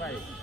Right.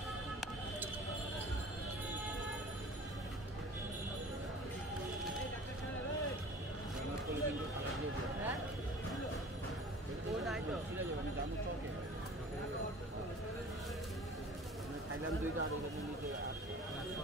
খাইলাম দুইটা আর এখানে নিচে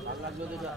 ভালো লাগল দুইটা।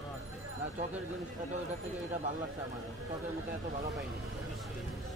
না চকের জিনিস কত এটা থেকে এটা ভালো লাগছে আমার। চকের মুখে এত ভালো পাইনি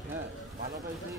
হ্যাঁ ভালো পাইছি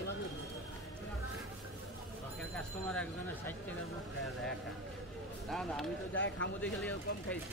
চকের কাস্টমার একজনের ষাট টাকার মুখ খাওয়া যায় না না আমি তো যাই খামো দেখে কম খাইছি।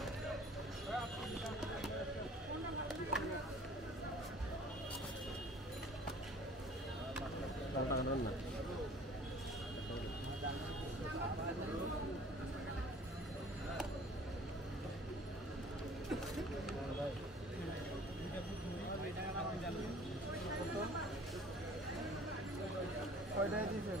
কয়টায় দিয়েছেন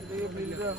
এদিকে বিলটা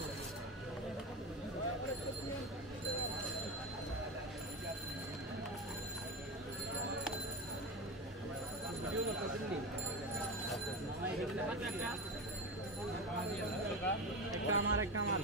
একটা আমার একটা আমার আর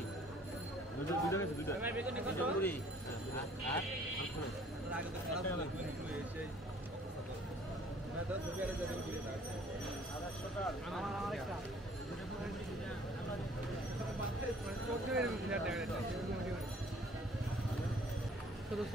আমার আমার শুধু